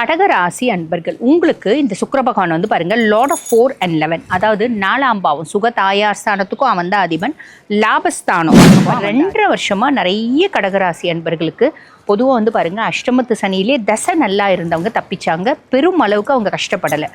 கடகராசி அன்பர்கள் உங்களுக்கு இந்த சுக்கிர பகவான் வந்து பாருங்க lord of four and eleven அதாவது நாலாம் பாவம் சுக தாயார் ஸ்தானத்துக்கும் அவன் தான் அதிபன் லாபஸ்தானம் ரெண்டரை வருஷமா நிறைய கடகராசி அன்பர்களுக்கு பொதுவாக வந்து பாருங்க அஷ்டமத்து சனியிலே தசை நல்லா இருந்தவங்க தப்பிச்சாங்க பெரும் அளவுக்கு அவங்க கஷ்டப்படலை.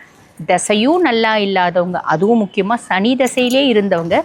தசையும் நல்லா இல்லாதவங்க அதுவும் முக்கியமாக சனி தசையிலே இருந்தவங்க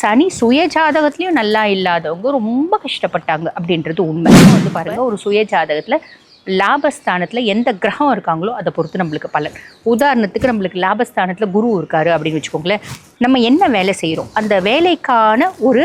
சனி சுய ஜாதகத்துலேயும் நல்லா இல்லாதவங்க ரொம்ப கஷ்டப்பட்டாங்க அப்படின்றது உண்மை. வந்து பாருங்க ஒரு சுய ஜாதகத்தில் லாபஸ்தானத்தில் எந்த கிரகம் இருக்காங்களோ அதை பொறுத்து நம்மளுக்கு பலன். உதாரணத்துக்கு நம்மளுக்கு லாபஸ்தானத்தில் குரு இருக்காரு அப்படின்னு வச்சுக்கோங்களேன். நம்ம என்ன வேலை செய்கிறோம் அந்த வேலைக்கான ஒரு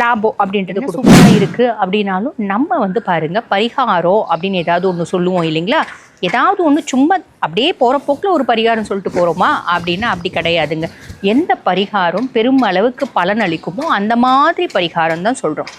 லாபம் அப்படின்றது சூப்பராக இருக்குது அப்படின்னாலும் நம்ம வந்து பாருங்க பரிகாரம் அப்படின்னு ஏதாவது ஒன்று சொல்லுவோம் இல்லைங்களா? ஏதாவது ஒன்று சும்மா அப்படியே போகிற போக்கில் ஒரு பரிகாரம் சொல்லிட்டு போகிறோமா அப்படின்னா அப்படி கிடையாதுங்க. எந்த பரிகாரம் பெரும் அளவுக்கு பலன் அளிக்குமோ அந்த மாதிரி பரிகாரம் தான் சொல்கிறோம்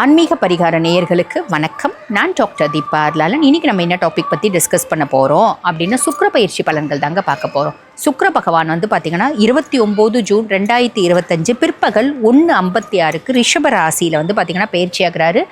ஆன்மீக பரிகார நேயர்களுக்கு வணக்கம். நான் டாக்டர் தீபா லாலன் இன்னைக்கு நம்ம என்ன டாபிக் பற்றி டிஸ்கஸ் பண்ண போகிறோம் அப்படின்னா சுக்கர பயிற்சி பலன்கள் தாங்க பார்க்க போகிறோம் சுக்கர பகவான் வந்து பார்த்திங்கன்னா இருபத்தி ஒம்பது ஜூன் ரெண்டாயிரத்தி இருபத்தஞ்சு பிற்பகல் ஒன்று ஐம்பத்தி ஆறுக்கு ரிஷபராசியில் வந்து பார்த்திங்கன்னா பயிற்சியாகிறாரு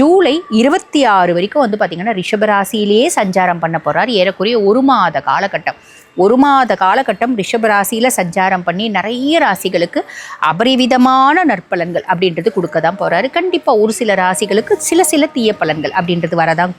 ஜூலை இருபத்தி ஆறு வரைக்கும் வந்து பார்த்தீங்கன்னா ரிஷபராசியிலேயே சஞ்சாரம் பண்ண போகிறார் ஏறக்குறைய ஒரு மாத காலகட்டம். ஒரு மாத காலகட்டம் ரிஷபராசியில் சஞ்சாரம் பண்ணி நிறைய ராசிகளுக்கு அபரிவிதமான நற்பலன்கள் அப்படின்றது கொடுக்க தான் போகிறாரு கண்டிப்பாக ஒரு சில ராசிகளுக்கு சில சில தீய பலன்கள் அப்படின்றது வரதான்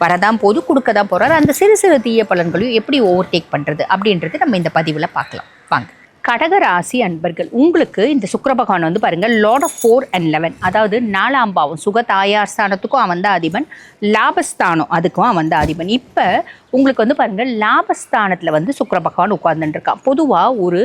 வரதான் போது கொடுக்க தான் போகிறாரு அந்த சிறு சிறு தீய பலன்களையும் எப்படி ஓவர்டேக் பண்ணுறது அப்படின்றது நம்ம இந்த பதிவில் பார்க்கலாம். வாங்க. கடக ராசி அன்பர்கள் உங்களுக்கு இந்த சுக்கிர பகவான் வந்து பாருங்கள் lord of four and eleven அதாவது நாலாம் பாவம் சுக தாயார் ஸ்தானத்துக்கும் அவன் தான் அதிபன் லாபஸ்தானம் அதுக்கும் அவன் தான் அதிபன். இப்போ உங்களுக்கு வந்து பாருங்கள் லாபஸ்தானத்தில் வந்து சுக்கிர பகவான் உட்கார்ந்துட்டு பொதுவாக ஒரு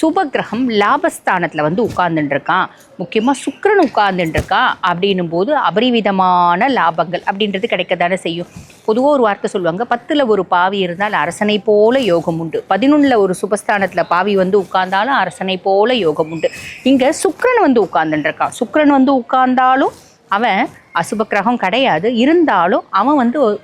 சுப கிரகம் லாபஸ்தானத்தில் வந்து உட்கார்ந்துட்டுருக்கான் முக்கியமாக சுக்கரன் உட்கார்ந்துட்டுருக்கான் அப்படின்னும் போது அபரிவிதமான லாபங்கள் அப்படின்றது கிடைக்க தானே செய்யும். பொதுவாக ஒரு வார்த்தை சொல்லுவாங்க. பத்தில் ஒரு பாவி இருந்தால் அரசனை போல யோகம் உண்டு. பதினொன்றில் ஒரு சுபஸ்தானத்தில் பாவி வந்து உட்கார்ந்தாலும் அரசனை போல யோகம் உண்டு. இங்கே சுக்ரன் வந்து உட்கார்ந்துட்டு சுக்ரன் வந்து உட்கார்ந்தாலும் அவன் அசுப கிரகம் கிடையாது. இருந்தாலும் அவன் வந்து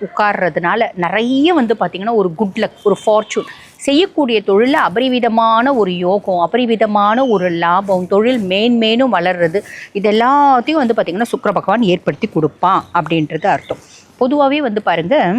உட்கார்றதுனால நிறைய வந்து பார்த்திங்கன்னா ஒரு குட் லக் ஒரு ஃபார்ச்சூன் செய்யக்கூடிய தொழிலில் அபரிவிதமான ஒரு யோகம் அபரிவிதமான ஒரு லாபம் தொழில் மேன்மேனும் வளர்றது இது எல்லாத்தையும் வந்து பார்த்திங்கன்னா சுக்கிர பகவான் ஏற்படுத்தி கொடுப்பான் அப்படின்றது அர்த்தம். பொதுவாகவே வந்து பாருங்கள்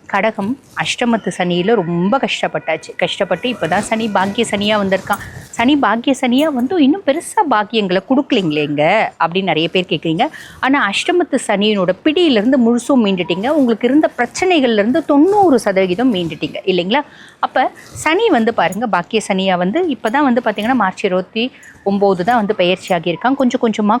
கடகம் அஷ்டமத்து சனியில் ரொம்ப கஷ்டப்பட்டாச்சு. கஷ்டப்பட்டு இப்போ தான் சனி பாக்கிய சனியாக வந்திருக்கான். சனி பாக்கிய சனியாக வந்து இன்னும் பெருசாக பாக்கியங்களை கொடுக்கலைங்களேங்க அப்படின்னு நிறைய பேர் கேட்குறீங்க ஆனால் அஷ்டமத்து சனியினோட பிடியிலேருந்து முழுசும் மீண்டுட்டீங்க. உங்களுக்கு இருந்த பிரச்சனைகள்லேருந்து தொண்ணூறு சதவிகிதம் மீண்டுட்டீங்க. இல்லைங்களா? அப்போ சனி வந்து பாருங்கள் பாக்கிய சனியாக வந்து இப்போ தான் வந்து பார்த்திங்கன்னா மார்ச் இருபத்தி ஒம்பது தான் வந்து பயிற்சி ஆகியிருக்கான். கொஞ்சம் கொஞ்சமாக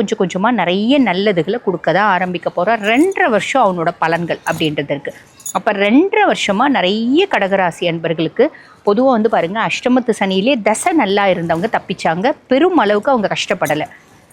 கொஞ்சம் கொஞ்சமாக நிறைய நல்லதுகளை கொடுக்க தான் ஆரம்பிக்க போகிறான் ரெண்டரை வருஷம் அவனோட பலன்கள் அப்படின்றது இருக்குது அப்போ ரெண்டரை வருஷமாக நிறைய கடகராசி அன்பர்களுக்கு பொதுவாக வந்து பாருங்கள் அஷ்டமத்து சனியிலே தசை நல்லா இருந்தவங்க தப்பிச்சாங்க. பெரும் அளவுக்கு அவங்க கஷ்டப்படலை.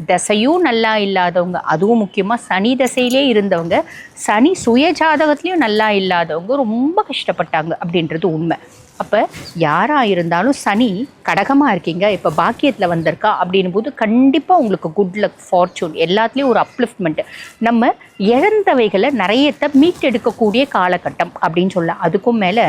தசையும் நல்லா இல்லாதவங்க அதுவும் முக்கியமாக சனி தசையிலே இருந்தவங்க சனி சுய ஜாதகத்துலேயும் நல்லா இல்லாதவங்க ரொம்ப கஷ்டப்பட்டாங்க அப்படின்றது உண்மை. அப்போ யாராக இருந்தாலும் சனி கடகமாக இருக்கீங்க இப்போ பாக்கியத்தில் வந்திருக்கா அப்படின் போது கண்டிப்பாக உங்களுக்கு குட் லக் ஃபார்ச்சூன் எல்லாத்துலேயும் ஒரு அப்லிஃப்ட்மெண்ட்டு நம்ம இழந்தவைகளை நிறையத்தை மீட்டெடுக்கக்கூடிய காலகட்டம் அப்படின்னு சொல்லலாம். அதுக்கும் மேலே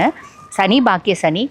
சனி பாக்கிய சனி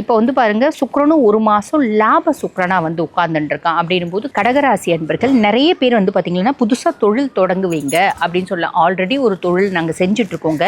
இப்போ வந்து பாருங்க சுக்கரனும் ஒரு மாதம் லாப சுக்கரனாக வந்து உட்கார்ந்துட்டுருக்கான் அப்படின்னும் போது கடகராசி அன்பர்கள் நிறைய பேர் வந்து பார்த்தீங்கன்னா புதுசாக தொழில் தொடங்குவீங்க அப்படின்னு சொல்ல ஆல்ரெடி ஒரு தொழில் நாங்கள் செஞ்சிட்ருக்கோங்க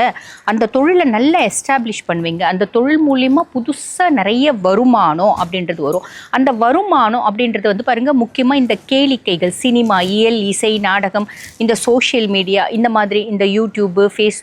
அந்த தொழிலை நல்லா எஸ்டாப்ளிஷ் பண்ணுவீங்க. அந்த தொழில் மூலியமாக புதுசாக நிறைய வருமானம் அப்படின்றது வரும். அந்த வருமானம் அப்படின்றது வந்து பாருங்க முக்கியமாக இந்த கேளிக்கைகள் சினிமா இயல் இசை நாடகம் இந்த சோஷியல் மீடியா இந்த மாதிரி இந்த யூடியூப்பு ஃபேஸ்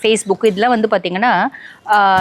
ஃபேஸ்புக் இதெல்லாம் வந்து பார்த்திங்கன்னா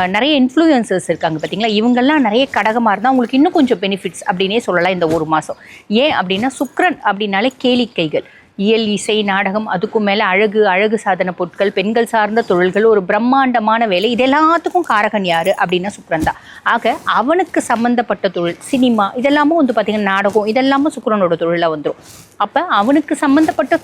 நிறைய இன்ஃப்ளூயன்சர்ஸ் இருக்காங்க பார்த்தீங்களா இவங்கெல்லாம் நிறைய கடகமாக இருந்தால் உங்களுக்கு இன்னும் கொஞ்சம் பெனிஃபிட்ஸ் அப்படின்னே சொல்லலாம் இந்த ஒரு மாதம் ஏன் அப்படின்னா சுக்ரன் அப்படின்னாலே கேளிக்கைகள். இயல் இசை நாடகம் அதுக்கும் மேலே அழகு அழகு சாதன பொருட்கள் பெண்கள் சார்ந்த தொழில்கள் ஒரு பிரம்மாண்டமான வேலை. இது எல்லாத்துக்கும் காரகன் யார்? அப்படின்னா சுக்ரன் தான் ஆக அவனுக்கு சம்மந்தப்பட்ட தொழில் சினிமா இதெல்லாமும் வந்து பார்த்திங்கன்னா நாடகம் இதெல்லாமும் சுக்ரனோட தொழிலாக வந்துடும் அப்போ அவனுக்கு சம்மந்தப்பட்ட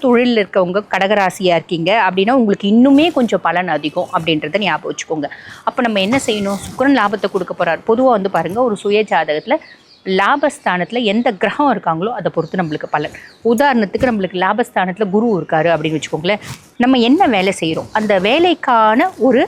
தொழிலில் இருக்கவங்க கடகராசியாக இருக்கீங்க அப்படின்னா உங்களுக்கு இன்னுமே கொஞ்சம் பலன் அதிகம் அப்படின்றத ஞாபகம் வச்சுக்கோங்க. அப்போ நம்ம என்ன செய்யணும்? சுக்ரன் லாபத்தை கொடுக்க போகிறார் பொதுவாக வந்து பாருங்கள் ஒரு சுய ஜாதகத்தில் லாபஸ்தானத்தில் எந்த கிரகம் இருக்காங்களோ அதை பொறுத்து நம்மளுக்கு பலன். உதாரணத்துக்கு நம்மளுக்கு லாபஸ்தானத்தில் குரு இருக்காரு அப்படின்னு வச்சுக்கோங்களேன். நம்ம என்ன வேலை செய்கிறோம் அந்த வேலைக்கான ஒரு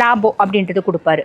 லாபம் அப்படின்றது கொடுப்பாரு.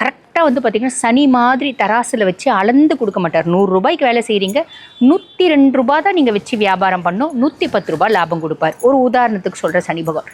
கரெக்டாக வந்து பார்த்திங்கன்னா சனி மாதிரி தராசில் வச்சு அளந்து கொடுக்க மாட்டார். நூறுரூபாய்க்கு வேலை செய்கிறீங்க நூற்றி ரெண்டு ரூபா தான் நீங்கள் வச்சு வியாபாரம் பண்ணோம் நூற்றி பத்து ரூபா லாபம் கொடுப்பார். ஒரு உதாரணத்துக்கு சொல்கிற சனி பகவான்.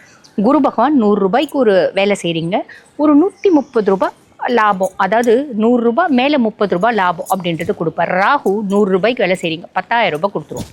குரு பகவான் நூறுரூபாய்க்கு ஒரு வேலை செய்கிறீங்க ஒரு நூற்றி முப்பது ரூபாய் லாபம். அதாவது நூறுரூபா மேலே முப்பது ரூபாய் லாபம் அப்படின்றது கொடுப்பார். ராகு நூறுரூபாய்க்கு வேலை செய்கிறீங்க பத்தாயிரம் ரூபாய் கொடுத்துருவோம்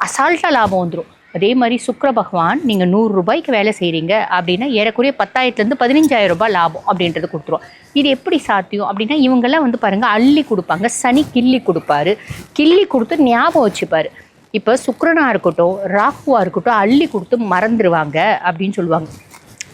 அசால்ட்டாக லாபம் வந்துடும் அதே மாதிரி சுக்கர பகவான் நீங்கள் நூறுரூபாய்க்கு வேலை செய்கிறீங்க அப்படின்னா ஏறக்குறைய பத்தாயிரத்துலேருந்து பதினஞ்சாயிரம் ரூபாய் லாபம் அப்படின்றது கொடுத்துருவோம் இது எப்படி சாத்தியம் அப்படின்னா இவங்கெல்லாம் வந்து பாருங்கள் அள்ளி கொடுப்பாங்க. சனி கிள்ளி கொடுப்பாரு. கிள்ளி கொடுத்து ஞாபகம் வச்சுப்பார். இப்போ சுக்கரனாக இருக்கட்டும் ராகுவாக இருக்கட்டும் அள்ளி கொடுத்து மறந்துடுவாங்க அப்படின்னு சொல்லுவாங்க.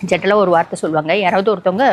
ஜென்ரலாக ஒரு வார்த்தை சொல்லுவாங்க. யாராவது ஒருத்தவங்க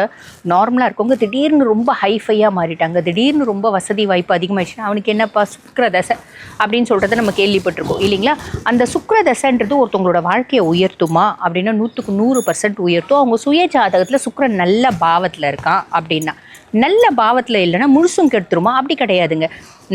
நார்மலாக இருக்கவங்க திடீர்னு ரொம்ப ஹைஃபையாக மாறிட்டாங்க. திடீர்னு ரொம்ப வசதி வாய்ப்பு அதிகமாகிடுச்சுன்னா அவனுக்கு என்னப்பா சுக்கிர தசை அப்படின்னு சொல்கிறத நம்ம கேள்விப்பட்டிருக்கோம் இல்லைங்களா? அந்த சுக்கிர தசைன்றது ஒருத்தவங்களோட வாழ்க்கையை உயர்த்துமா அப்படின்னா நூற்றுக்கு நூறு பர்சன்ட் உயர்த்தும். அவங்க சுய ஜாதகத்தில் சுக்கரன் நல்ல பாவத்தில் இருக்கான் அப்படின்னா. நல்ல பாவத்தில் இல்லைன்னா முழுசும் கெடுத்துருமா? அப்படி கிடையாதுங்க.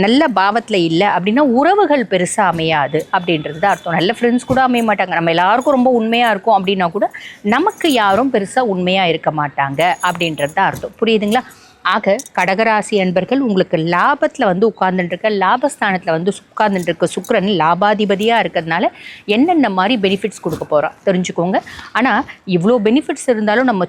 நல்ல பாவத்தில் இல்லை அப்படின்னா உறவுகள் பெருசாக அமையாது அப்படின்றது தான் அர்த்தம். நல்ல ஃப்ரெண்ட்ஸ் கூட அமைய மாட்டாங்க. நம்ம எல்லாருக்கும் ரொம்ப உண்மையாக இருக்கும் அப்படின்னா கூட நமக்கு யாரும் பெருசாக உண்மையாக இருக்க மாட்டாங்க அப்படின்றது தான் அர்த்தம். புரியுதுங்களா? ஆக கடகராசி அன்பர்கள் உங்களுக்கு லாபத்தில் வந்து உட்கார்ந்துட்டுருக்க லாபஸ்தானத்தில் வந்து உட்கார்ந்துட்டுருக்க சுக்கரன் லாபாதிபதியாக இருக்கிறதுனால என்னென்ன மாதிரி பெனிஃபிட்ஸ் கொடுக்க போகிறோம் தெரிஞ்சுக்கோங்க. ஆனால் இவ்வளோ பெனிஃபிட்ஸ் இருந்தாலும் நம்ம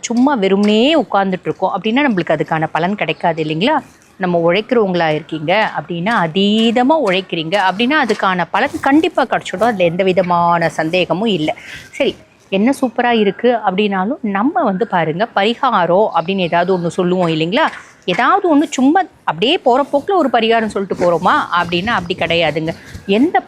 சும்மா வெறும்னே உட்காந்துட்ருக்கோம் அப்படின்னா நம்மளுக்கு அதுக்கான பலன் கிடைக்காது இல்லைங்களா? நம்ம உழைக்கிறவங்களா இருக்கீங்க அப்படின்னா அதீதமாக உழைக்கிறீங்க அப்படின்னா அதுக்கான பலன் கண்டிப்பாக கிடச்சிடும். அதில் எந்த விதமான சந்தேகமும் இல்லை. சரி என்ன சூப்பராக இருக்குது அப்படின்னாலும் நம்ம வந்து பாருங்கள் பரிகாரம் அப்படின்னு ஏதாவது ஒன்று சொல்லுவோம் இல்லைங்களா? ஏதாவது ஒன்று சும்மா அப்படியே போகிற போக்கில் ஒரு பரிகாரம் சொல்லிட்டு போகிறோமா அப்படின்னா அப்படி கிடையாதுங்க. எந்த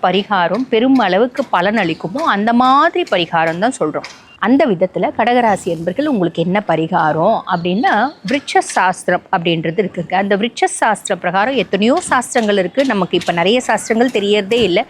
பரிகாரம் பெரும் அளவுக்கு பலன் அளிக்குமோ அந்த மாதிரி பரிகாரம் தான் சொல்கிறோம் அந்த விதத்தில் கடகராசி என்பர்கள் உங்களுக்கு என்ன பரிகாரம் அப்படின்னா விருட்ச சாஸ்திரம் அப்படின்றது இருக்குங்க. அந்த விருட்ச சாஸ்திர பிரகாரம் எத்தனையோ சாஸ்திரங்கள் இருக்குது நமக்கு இப்போ நிறைய சாஸ்திரங்கள் தெரியறதே இல்லை.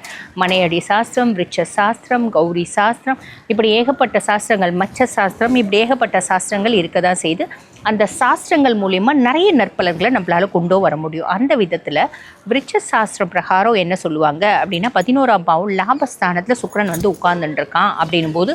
மனையடி சாஸ்திரம் விருட்ச சாஸ்திரம் கௌரி சாஸ்திரம் இப்படி ஏகப்பட்ட சாஸ்திரங்கள் மச்ச சாஸ்திரம் இப்படி ஏகப்பட்ட சாஸ்திரங்கள் இருக்க தான் செய்து அந்த சாஸ்திரங்கள் மூலயமா நிறைய நற்பலன்களை நம்மளால் கொண்டு வர முடியும். அந்த விதத்தில் விருட்ச சாஸ்திர பிரகாரம் என்ன சொல்லுவாங்க அப்படின்னா பதினோராம் பாவம் லாபஸ்தானத்தில் சுக்கரன் வந்து உட்கார்ந்துட்டுருக்கான் அப்படின்னும் போது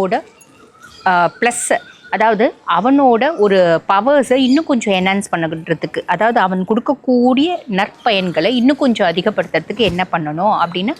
அவனோட ப்ளஸ்ஸு அதாவது அவனோட ஒரு பவர்ஸை இன்னும் கொஞ்சம் என்ஹான்ஸ் பண்ணுறதுக்கு அதாவது அவன் கொடுக்கக்கூடிய நற்பயன்களை இன்னும் கொஞ்சம் அதிகப்படுத்துறதுக்கு என்ன பண்ணணும் அப்படின்னா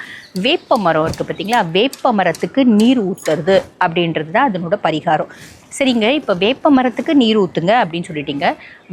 வேப்ப மரம் இருக்குது பார்த்திங்களா? வேப்ப மரத்துக்கு நீர் ஊற்றுறது அப்படின்றது தான் அதனோட பரிகாரம். சரிங்க இப்போ வேப்ப மரத்துக்கு நீர் ஊற்றுங்க அப்படின்னு சொல்லிட்டீங்க.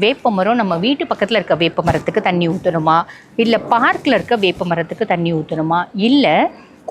வேப்ப மரம் நம்ம வீட்டு பக்கத்தில் இருக்க வேப்ப மரத்துக்கு தண்ணி ஊற்றணுமா இல்லை பார்க்கில் இருக்க வேப்ப மரத்துக்கு தண்ணி ஊற்றணுமா இல்லை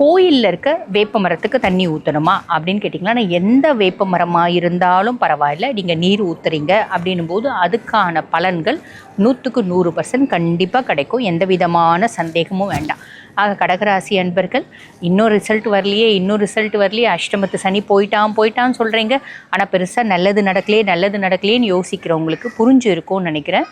கோயிலில் இருக்க வேப்ப மரத்துக்கு தண்ணி ஊற்றணுமா அப்படின்னு கேட்டிங்கன்னா எந்த வேப்ப மரமாக இருந்தாலும் பரவாயில்ல. நீங்கள் நீர் ஊற்றுறீங்க அப்படின்னும் போது அதுக்கான பலன்கள் நூற்றுக்கு நூறு பர்சன்ட் கண்டிப்பாக கிடைக்கும். எந்த விதமான சந்தேகமும் வேண்டாம். ஆக கடகராசி அன்பர்கள் இன்னொரு ரிசல்ட் வரலையே இன்னொரு ரிசல்ட் வரலையே அஷ்டமத்து சனி போயிட்டான் போயிட்டான்னு சொல்கிறீங்க ஆனால் பெருசாக நல்லது நடக்கலையே நல்லது நடக்கலையேன்னு யோசிக்கிறவங்களுக்கு புரிஞ்சு இருக்கும்னு நினைக்கிறேன்.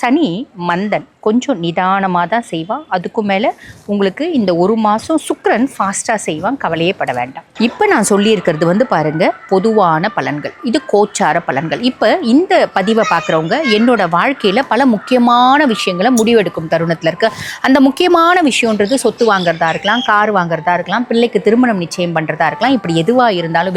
சனி மந்தன். கொஞ்சம் நிதானமாக தான் செய்வான் அதுக்கு மேலே உங்களுக்கு இந்த ஒரு மாதம் சுக்கரன் ஃபாஸ்ட்டாக செய்வான் கவலையே பட வேண்டாம். இப்போ நான் சொல்லியிருக்கிறது வந்து பாருங்கள் பொதுவான பலன்கள். இது கோச்சார பலன்கள். இப்போ இந்த பதிவை பார்க்குறவங்க என்னோட வாழ்க்கையில் பல முக்கியமான விஷயங்களை முடிவெடுக்கும் தருணத்தில் இருக்க அந்த முக்கியமான விஷயன்றது சொத்து வாங்குறதா இருக்கலாம் கார் வாங்குறதா இருக்கலாம் பிள்ளைக்கு திருமணம் நிச்சயம் பண்ணுறதா இருக்கலாம் இப்படி எதுவாக இருந்தாலும்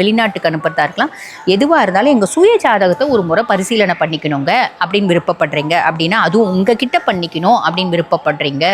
வெளிநாட்டுக்கு அனுப்புறதா இருக்கலாம் எதுவாக இருந்தாலும் எங்கள் சுய ஜாதகத்தை ஒரு முறை பரிசீலனை பண்ணிக்கணுங்க அப்படின்னு விருப்பப்படுறீங்க அப்படின்னா அதுவும் உங்ககிட்ட பண்ணிக்கணும் அப்படின்னு விருப்பப்படுறீங்க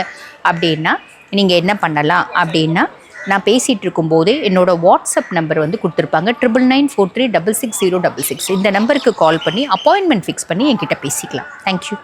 அப்படின்னா நீங்கள் என்ன பண்ணலாம் அப்படின்னா நான் பேசிகிட்டு இருக்கும்போதே என்னோட வாட்ஸ்அப் நம்பர் வந்து கொடுத்துருப்பாங்க. Triple nine four three double six zero double six இந்த நம்பருக்கு கால் பண்ணி அப்பாயின்மெண்ட் ஃபிக்ஸ் பண்ணி என்கிட்ட பேசிக்கலாம். தேங்க்யூ